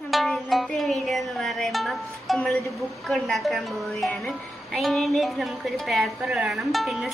നമ്മുടെ ഇന്നത്തെ വീഡിയോ എന്ന് പറയുമ്പോൾ നമ്മളൊരു ബുക്ക് ഉണ്ടാക്കാൻ പോവുകയാണ്. അതിന് വേണ്ടിയിട്ട് നമുക്കൊരു പേപ്പർ വേണം പിന്നെ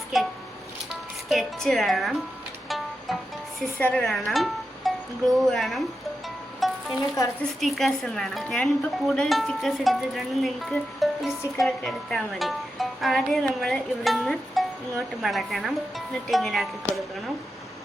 സ്കെച്ച് വേണം സിസർ വേണം ഗ്ലൂ വേണം പിന്നെ കുറച്ച് സ്റ്റിക്കേഴ്സും വേണം. ഞാനിപ്പോൾ കൂടുതൽ സ്റ്റിക്കേഴ്സ് എടുത്തിട്ടുണ്ട്. നിങ്ങൾക്ക് ഒരു സ്റ്റിക്കറൊക്കെ എടുത്താൽ മതി. ആദ്യം നമ്മൾ ഇവിടുന്ന് ഇങ്ങോട്ട് മടക്കണം. എന്നിട്ട് ഇങ്ങനെ ആക്കി കൊടുക്കണം.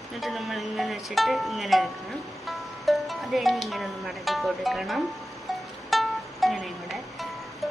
എന്നിട്ട് നമ്മൾ ഇങ്ങനെ വെച്ചിട്ട് ഇങ്ങനെ വെക്കണം. അത് കഴിഞ്ഞ് ഇങ്ങനെ ഒന്ന് മടക്കി കൊടുക്കണം. ഇങ്ങനെ ഇവിടെ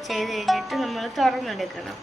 ചെയ്ത് കഴിഞ്ഞിട്ട് നമ്മൾ തുറന്നെടുക്കണം.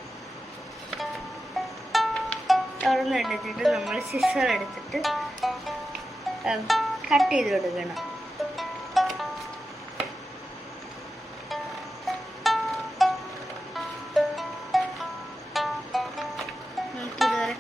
തുറന്നെടുത്തിട്ട് നമ്മൾ സിസർ എടുത്തിട്ട് കട്ട് ചെയ്ത് കൊടുക്കണം.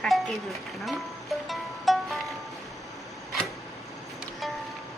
കട്ട് ചെയ്ത് വെക്കണം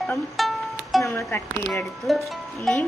അപ്പം നമ്മൾ കട്ട് ചെയ്തെടുത്തു. ഇനിയും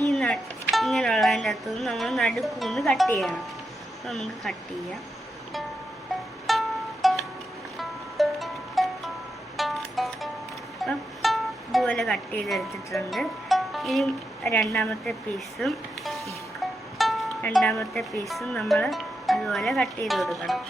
ഈ ന ഇങ്ങനെയുള്ളതിന്റെ അകത്തുനിന്ന് നമ്മൾ നടുക്കുന്ന് കട്ട് ചെയ്യണം. നമുക്ക് കട്ട് ചെയ്യാം. അപ്പം ഇതുപോലെ കട്ട് ചെയ്തെടുത്തിട്ടുണ്ട്. ഇനി രണ്ടാമത്തെ പീസും രണ്ടാമത്തെ പീസും നമ്മൾ അതുപോലെ കട്ട് ചെയ്ത് കൊടുക്കണം.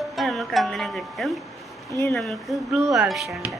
അപ്പം നമുക്ക് അങ്ങനെ കിട്ടും. ഇനി നമുക്ക് ഗ്ലൂ ആവശ്യമുണ്ട്.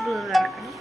ഗ്ലൂ നടക്കണം.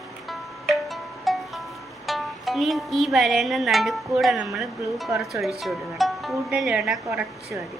ഇനി ഈ വരേന്റെ നടുക്കൂടെ നമ്മൾ ഗ്ലൂ കുറച്ച് ഒഴിച്ചു കൊടുക്കണം. കൂടുതൽ ഇട കുറച്ച് മതി.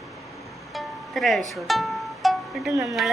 ഇത്ര ഒഴിച്ചു കൊടുക്കണം. എന്നിട്ട് നമ്മൾ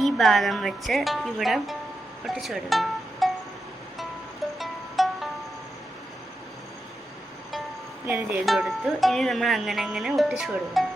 ഈ ഭാഗം വെച്ച് ഇവിടെ ഒട്ടിച്ചു കൊടുക്കണം. ഇങ്ങനെ ചെയ്ത് കൊടുത്തു. ഇനി നമ്മൾ അങ്ങനെ അങ്ങനെ ഒട്ടിച്ചു കൊടുക്കണം.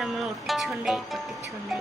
നമ്മൾ ഒട്ടിച്ചുകൊണ്ടേ ഒട്ടിച്ചുകൊണ്ടേ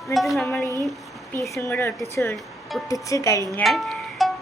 എന്നിട്ട് നമ്മൾ ഈ പീസും കൂടെ ഒട്ടിച്ച് ഒട്ടിച്ച് കഴിഞ്ഞാൽ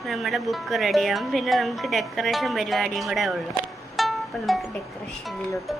നമ്മുടെ ബുക്ക് റെഡിയാവും പിന്നെ നമുക്ക് ഡെക്കറേഷൻ പരിപാടിയും കൂടെ ഉള്ളു. അപ്പോൾ നമുക്ക് ഡെക്കറേഷനിലോട്ട്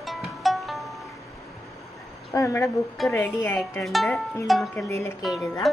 അപ്പോൾ നമ്മുടെ ബുക്ക് റെഡി ആയിട്ടുണ്ട്. ഇനി നമുക്ക് എന്തെങ്കിലുമൊക്കെ എഴുതാം.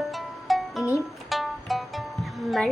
ഇനി നമ്മൾ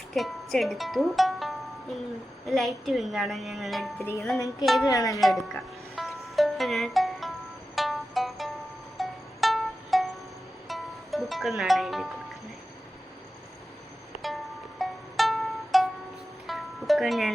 സ്കെച്ച് എടുത്തു. ലൈറ്റ് വിങ്ങാണ് ഞങ്ങൾ എടുത്തിരിക്കുന്നത്. നിങ്ങൾക്ക് ഏത് വേണമെങ്കിലും എടുക്കാം. ഞാൻ ബുക്ക് എന്നാണ് എഴുതി കൊടുക്കുന്നത്. ബുക്ക് ഞാൻ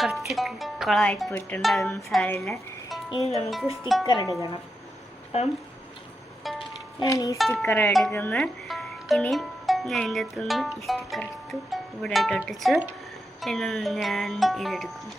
കുറച്ചൊക്കെ കുളമായി പോയിട്ടുണ്ട് അതൊന്നും സാരമില്ല. ഇനി നമുക്ക് സ്റ്റിക്കർ എടുക്കണം. അപ്പം ഞാൻ ഈ സ്റ്റിക്കർ എടുക്കുന്ന. ഇനി ഞാൻ അതിന്റെ അകത്തുനിന്ന് ഈ സ്റ്റിക്കർ എടുത്ത് ഇവിടെ ഒട്ടിച്ച് പിന്നെ ഞാൻ ഇതെടുക്കും.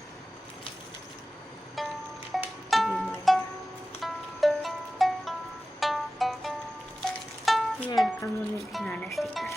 ഞാൻ എടുക്കാൻ പോകുന്നതാണ് സ്റ്റിക്കർ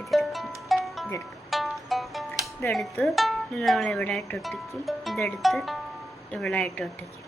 ഇതെടുക്കും. ഇതെടുക്കും. ഇതെടുത്ത് നമ്മൾ ഇവിടെ ഒട്ടിക്കും ഇതെടുത്ത് ഇവിടെ ആയിട്ട് ഒട്ടിക്കും.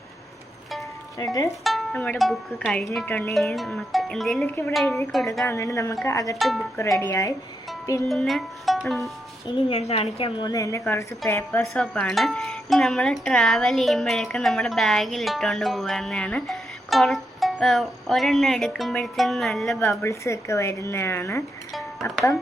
എന്നിട്ട് നമ്മുടെ ബുക്ക് കഴിഞ്ഞിട്ടുണ്ടെങ്കിൽ നമുക്ക് എന്തെങ്കിലുമൊക്കെ ഇവിടെ എഴുതി കൊടുക്കാം. എന്നിട്ട് നമുക്ക് അകത്ത് ബുക്ക് റെഡിയായി പിന്നെ ഇനി ഞാൻ കാണിക്കാൻ പോകുന്നത് എന്റെ കുറച്ച് പേപ്പർ സോപ്പാണ് നമ്മൾ ട്രാവൽ ചെയ്യുമ്പോഴൊക്കെ നമ്മുടെ ബാഗിൽ ഇട്ടുകൊണ്ട് പോകാവുന്നതാണ്. കുറച്ച് ഒരെണ്ണം എടുക്കുമ്പോഴത്തേനും നല്ല ബബിൾസ് ഒക്കെ വരുന്നതാണ്. അപ്പം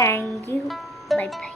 താങ്ക് യു ബൈ ബൈ